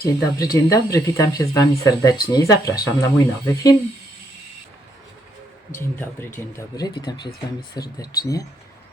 Dzień dobry, dzień dobry, witam się z Wami serdecznie i zapraszam na mój nowy film. Dzień dobry, dzień dobry, witam się z Wami serdecznie.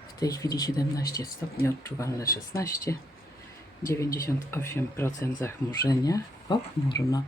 W tej chwili 17 stopni, odczuwalne 16, 98% zachmurzenia, pochmurno,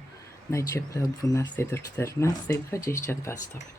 najcieplej od 12 do 14, 22 stopnie.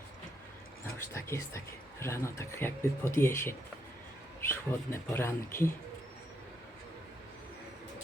No już tak jest, takie rano, tak jakby pod jesień, chłodne poranki.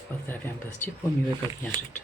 Pozdrawiam Was ciepło, miłego dnia życzę.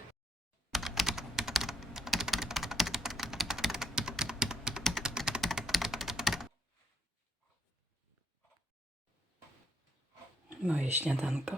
Moje śniadanko.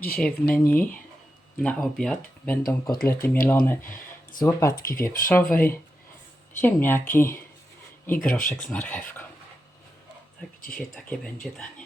Dzisiaj w menu na obiad będą kotlety mielone z łopatki wieprzowej, ziemniaki i groszek z marchewką. Tak, dzisiaj takie będzie danie.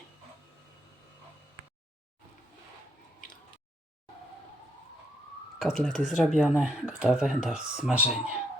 Kotlety zrobione, gotowe do smażenia.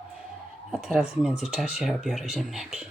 A teraz w międzyczasie obiorę ziemniaki.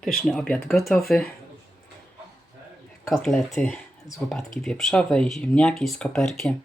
Pyszny obiad gotowy. Kotlety z łopatki wieprzowej, ziemniaki z koperkiem,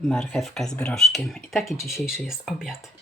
marchewka z groszkiem. I taki dzisiejszy jest obiad.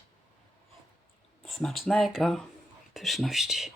Smacznego, pyszności.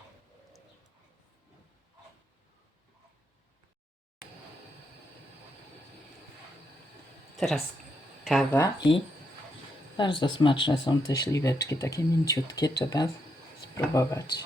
Teraz kawa i bardzo smaczne są te śliweczki, takie mięciutkie, trzeba spróbować.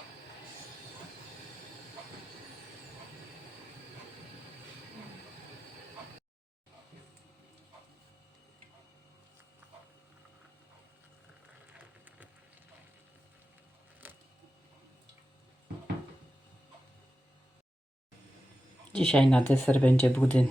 Dzisiaj na deser będzie budyń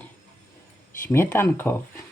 śmietankowy.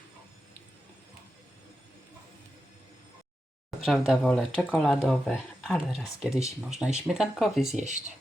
Prawda wolę czekoladowe, ale raz kiedyś można i śmietankowy zjeść.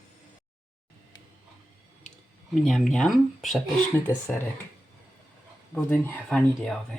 Mniam, mniam, przepyszny deserek. Budyń waniliowy.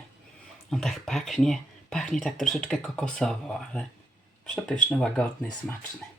On tak pachnie, pachnie tak troszeczkę kokosowo, ale przepyszny, łagodny, smaczny.